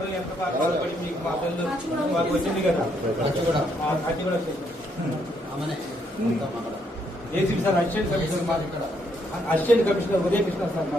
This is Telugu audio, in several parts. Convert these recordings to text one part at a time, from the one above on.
ఎంత కదా కూడా సార్ అసిస్టెంట్ కమిషనర్ మా ఇక్కడ assistant commissioner Uday Krishna sir మా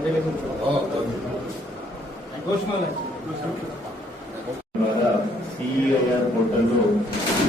పోర్టల్లో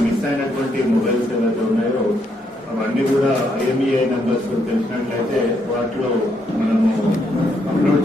మిస్ అయినటువంటి మొబైల్స్ ఏవైతే ఉన్నాయో అవన్నీ కూడా ఐఎంఈఐ నెంబర్స్ తెలిసినట్లయితే వాటిలో మనము అప్లోడ్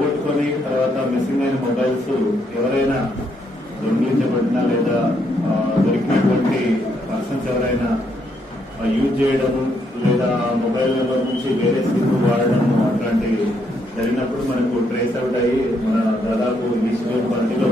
పోగొట్టుకొని తర్వాత మిస్సింగ్ అయిన మొబైల్స్ ఎవరైనా దొంగిలించబడినా లేదా దొరికినటువంటి పర్సన్స్ ఎవరైనా యూజ్ చేయడము లేదా మొబైల్ నెంబర్ నుంచి వేరే సిమ్ వాడడము అట్లాంటివి జరిగినప్పుడు మనకు ట్రేస్ అవుట్ అయ్యి మన దాదాపు ఈ పరిధిలో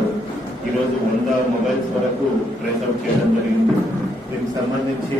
ఈరోజు వంద మొబైల్స్ వరకు ట్రేస్ అవుట్ చేయడం జరిగింది. దీనికి సంబంధించి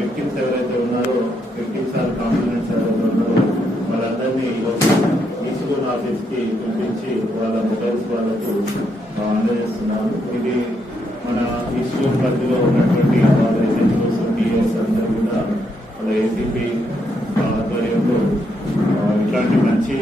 విక్టిమ్స్ ఎవరైతే ఉన్నారో విక్టిమ్స్ ఆఫీస్కి పిలిపించి వాళ్ళ మొబైల్స్ వాళ్ళకు అందజేస్తున్నారు ఇది మన ఇష్యూ పరిధిలో ఉన్నటువంటి వాళ్ళ ఎస్ఎంఎస్ టీఎస్ అందరూ కూడా వాళ్ళ ఏసీపీ ఆధ్వర్యంలో ఇట్లాంటి మంచి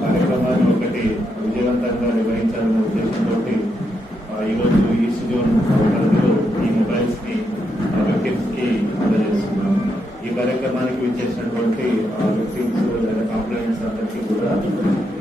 కార్యక్రమాన్ని ఒకటి విజయవంతంగా నిర్వహించాలనే ఉద్దేశంతో ఈరోజు ఈస్ట్ జోన్ పరిధిలో ఈ మొబైల్స్ని కి అందజేస్తున్నాం ఈ కార్యక్రమానికి విచ్చేసినటువంటి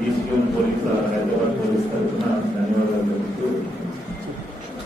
if you